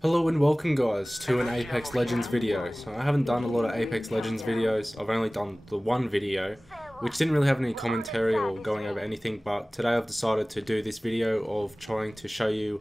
Hello and welcome guys to an Apex Legends video. So I haven't done a lot of Apex Legends videos, I've only done the one video, which didn't really have any commentary or going over anything, but today I've decided to do this video of trying to show you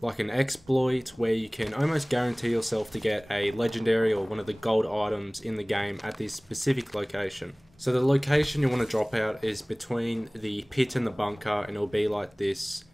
like an exploit where you can almost guarantee yourself to get a legendary or one of the gold items in the game at this specific location. So the location you want to drop out is between the pit and the bunker and it'll be like this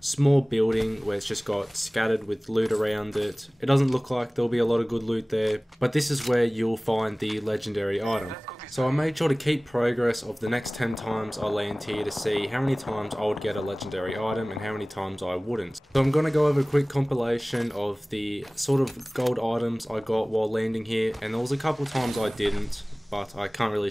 small building where it's just got scattered with loot around it. It doesn't look like there'll be a lot of good loot there, but this is where you'll find the legendary item. So I made sure to keep progress of the next 10 times I land here to see how many times I would get a legendary item and how many times I wouldn't. So I'm going to go over a quick compilation of the sort of gold items I got while landing here and there was a couple times I didn't, but I can't really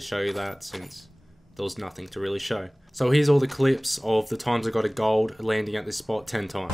show you that since there was nothing to really show. So here's all the clips of the times I got a gold landing at this spot 10 times.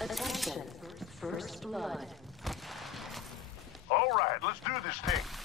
Attention, first blood. Right, let's do this thing.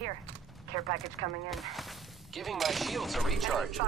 Here. Care package coming in. Giving my shields a recharge.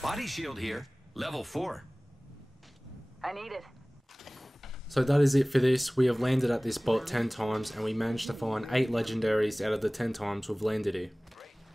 Body shield here. Level 4. I need it. So that is it for this. We have landed at this spot 10 times and we managed to find 8 legendaries out of the 10 times we've landed here.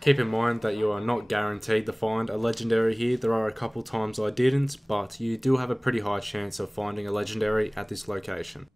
Keep in mind that you are not guaranteed to find a legendary here. There are a couple times I didn't, but you do have a pretty high chance of finding a legendary at this location.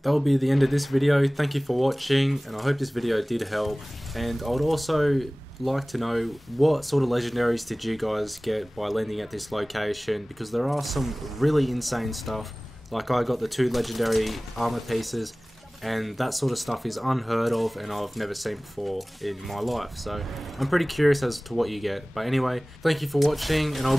That will be the end of this video. Thank you for watching and I hope this video did help. And I would also like to know what sort of legendaries did you guys get by landing at this location because there are some really insane stuff. Like I got the two legendary armor pieces and that sort of stuff is unheard of and I've never seen before in my life. So I'm pretty curious as to what you get. But anyway, thank you for watching and I'll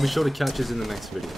be sure to catch you in the next video.